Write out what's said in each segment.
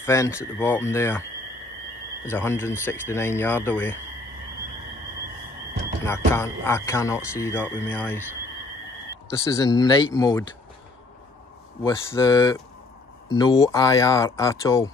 fence at the bottom there is 169 yard away. And I can't, I cannot see that with my eyes. This is in night mode with the no IR at all.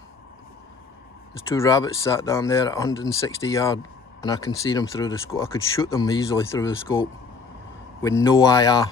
There's two rabbits sat down there at 160 yard and I can see them through the scope. I could shoot them easily through the scope with no IR.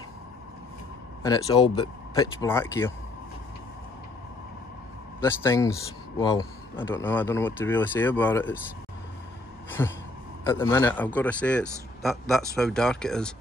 And it's all but pitch black here. This thing's, well, I don't know, I don't know what to really say about it. It's, at the minute, I've got to say it's, that that's how dark it is.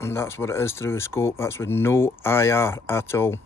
And that's what it is through the scope. That's with no IR at all.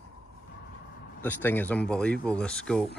This thing is unbelievable, this scope.